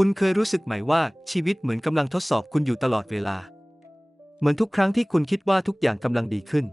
คุณเคยรู้สึกไหมว่าชีวิตเหมือนกำลังทดสอบคุณอยู่ตลอดเวลา เหมือนทุกครั้งที่คุณคิดว่าทุกอย่างกำลังดีขึ้น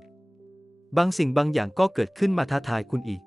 บางสิ่งบางอย่างก็เกิดขึ้นมาท้าทายคุณอีก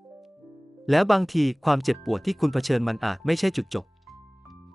แล้วบางทีความเจ็บปวดที่คุณเผชิญมันอาจไม่ใช่จุดจบ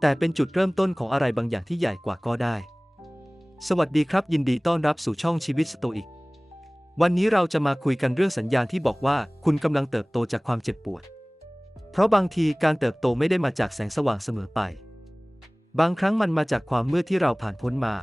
แต่เป็นจุดเริ่มต้นของอะไรบางอย่างที่ใหญ่กว่าก็ได้ สวัสดีครับ ยินดีต้อนรับสู่ช่องชีวิตสโตอิก วันนี้เราจะมาคุยกันเรื่องสัญญาณที่บอกว่าคุณกำลังเติบโตจากความเจ็บปวด เพราะบางทีการเติบโตไม่ได้มาจากแสงสว่างเสมอไป บางครั้งมันมาจากความมืดที่เราผ่านพ้นมา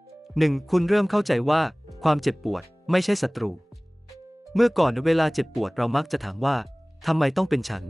1. คุณเริ่มเข้าใจว่า ความเจ็บปวดไม่ใช่ศัตรู เมื่อก่อนเวลาเจ็บปวดเรามักจะถามว่าทำไมต้องเป็นฉัน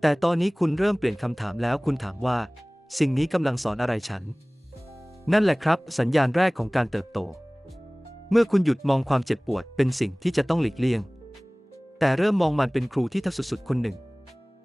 แต่ตอนนี้คุณเริ่มเปลี่ยนคำถามแล้วคุณถามว่า สิ่งนี้กำลังสอนอะไรฉัน นั่นแหละครับ สัญญาณแรกของการเติบโต เมื่อคุณหยุดมองความเจ็บปวดเป็นสิ่งที่จะต้องหลีกเลี่ยง แต่เริ่มมองมันเป็นครูที่ทักสุดๆคนหนึ่ง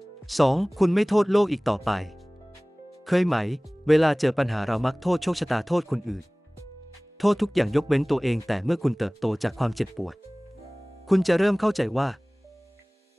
2. คุณไม่โทษโลกอีกต่อไป เคยไหม เวลาเจอปัญหาเรามักโทษโชคชะตาโทษคนอื่น โทษทุกอย่างยกเว้นตัวเอง แต่เมื่อคุณเติบโตจากความเจ็บปวด คุณจะเริ่มเข้าใจว่า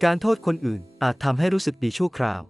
การโทษคนอื่นอาจทำให้รู้สึกดีชั่วคราว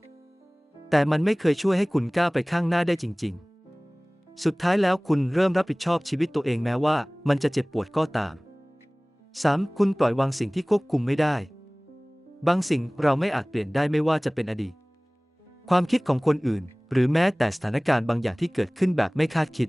แต่มันไม่เคยช่วยให้คุณก้าวไปข้างหน้าได้จริง ๆ สุดท้ายแล้วคุณเริ่มรับผิดชอบชีวิตตัวเองแม้ว่า มันจะเจ็บปวดก็ตาม 3. คุณปล่อยวางสิ่งที่ควบคุมไม่ได้ บางสิ่งเราไม่อาจเปลี่ยนได้ไม่ว่าจะเป็นอดีต ความคิดของคนอื่น หรือแม้แต่สถานการณ์บางอย่างที่เกิดขึ้นแบบไม่คาดคิด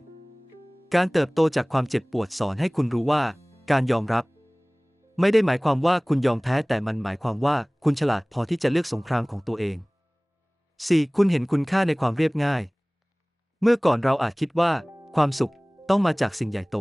การเติบโตจากความเจ็บปวดสอนให้คุณรู้ว่า การยอมรับ ไม่ได้หมายความว่าคุณยอมแพ้แต่มันหมายความว่าคุณฉลาดพอที่จะเลือกสงครามของตัวเอง 4. คุณเห็นคุณค่าในความเรียบง่าย เมื่อก่อนเราอาจคิดว่า ความสุขต้องมาจากสิ่งใหญ่โต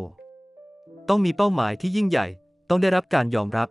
ต้องมีเป้าหมายที่ยิ่งใหญ่ ต้องได้รับการยอมรับ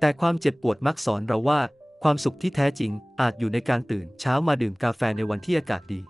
แต่ความเจ็บปวดมักสอนเราว่า ความสุขที่แท้จริงอาจอยู่ในการตื่นเช้ามาดื่มกาแฟในวันที่อากาศดี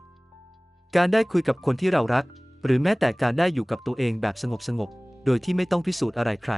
การได้คุยกับคนที่เรารัก หรือแม้แต่การได้อยู่กับตัวเองแบบสงบสงบๆ โดยที่ไม่ต้องพิสูจน์อะไรใคร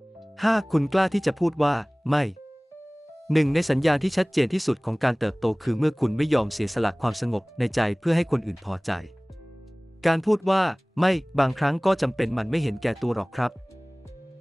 5. คุณกล้าที่จะพูดว่า ไม่หนึ่งในสัญญาณที่ชัดเจนที่สุดของการเติบโตคือเมื่อคุณไม่ยอมเสียสละความสงบในใจเพื่อให้คนอื่นพอใจ การพูดว่าไม่บางครั้งก็จำเป็นมันไม่เห็นแก่ตัวหรอกครับ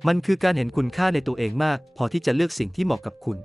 มันคือการเห็นคุณค่าในตัวเองมาก พอที่จะเลือกสิ่งที่เหมาะกับคุณ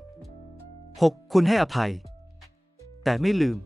6. คุณให้อภัย แต่ไม่ลืม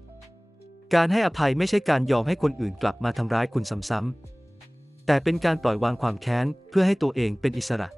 การให้อภัยไม่ใช่การยอมให้คนอื่นกลับมาทำร้ายคุณซ้ำๆแต่เป็นการปล่อยวางความแค้นเพื่อให้ตัวเองเป็นอิสระ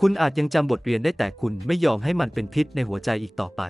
คุณอาจยังจำบทเรียนได้แต่คุณไม่ยอมให้มันเป็นพิษในหัวใจอีกต่อไป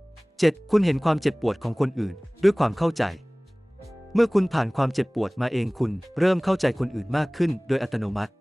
7. คุณเห็นความเจ็บปวดของคนอื่นด้วยความเข้าใจ เมื่อคุณผ่านความเจ็บปวดมาเองคุณเริ่มเข้าใจคนอื่นมากขึ้นโดยอัตโนมัติ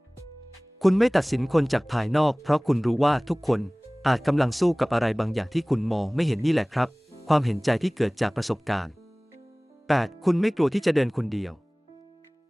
คุณไม่ตัดสินคนจากภายนอก เพราะคุณรู้ว่าทุกคน อาจกำลังสู้กับอะไรบางอย่างที่คุณมองไม่เห็นนี่แหละครับ ความเห็นใจที่เกิดจากประสบการณ์ 8. คุณไม่กลัวที่จะเดินคนเดียว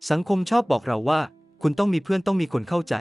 สังคมชอบบอกเราว่า คุณต้องมีเพื่อนต้องมีคนเข้าใจ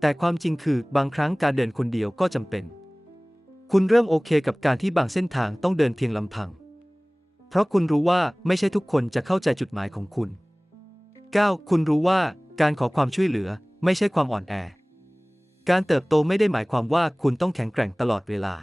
แต่ความจริงคือบางครั้งการเดินคนเดียวก็จำเป็น คุณเริ่มโอเคกับการที่บางเส้นทางต้องเดินเพียงลำพัง เพราะคุณรู้ว่าไม่ใช่ทุกคนจะเข้าใจจุดหมายของคุณ 9. คุณรู้ว่าการขอความช่วยเหลือไม่ใช่ความอ่อนแอ การเติบโตไม่ได้หมายความว่าคุณต้องแข็งแกร่งตลอดเวลา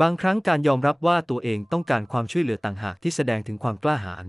บางครั้งการยอมรับว่าตัวเองต้องการความช่วยเหลือต่างหากที่แสดงถึงความกล้าหาญ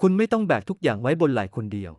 คุณไม่ต้องแบกทุกอย่างไว้บนไหล่คนเดียว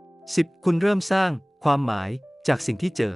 10. คุณเริ่มสร้างความหมายจากสิ่งที่เจอ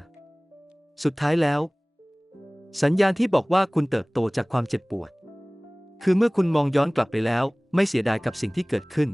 สุดท้ายแล้ว สัญญาณที่บอกว่าคุณเติบโตจากความเจ็บปวด คือเมื่อคุณมองย้อนกลับไปแล้ว ไม่เสียดายกับสิ่งที่เกิดขึ้น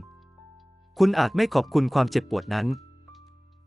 คุณอาจไม่ขอบคุณความเจ็บปวดนั้น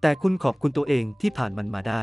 แต่คุณขอบคุณตัวเองที่ผ่านมันมาได้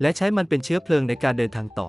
และใช้มันเป็นเชื้อเพลิงในการเดินทางต่อ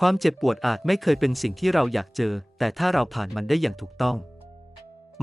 ความเจ็บปวดอาจไม่เคยเป็นสิ่งที่เราอยากเจอ แต่ถ้าเราผ่านมันได้อย่างถูกต้อง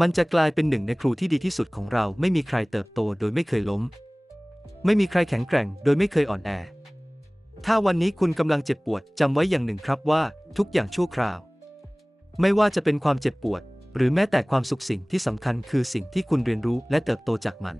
มันจะกลายเป็นหนึ่งในครูที่ดีที่สุดของเรา ไม่มีใครเติบโตโดยไม่เคยล้ม ไม่มีใครแข็งแกร่งโดยไม่เคยอ่อนแอ ถ้าวันนี้คุณกำลังเจ็บปวดจำไว้อย่างหนึ่งครับว่า ทุกอย่างชั่วคราว ไม่ว่าจะเป็นความเจ็บปวด หรือแม้แต่ความสุขสิ่งที่สำคัญคือสิ่งที่คุณเรียนรู้และเติบโตจากมัน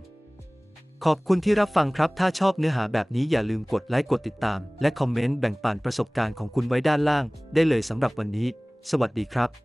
ขอบคุณที่รับฟังครับ ถ้าชอบเนื้อหาแบบนี้อย่าลืมกดไลค์ กดติดตาม และคอมเมนต์แบ่งปันประสบการณ์ของคุณไว้ด้านล่าง ได้เลยสำหรับวันนี้ สวัสดีครับ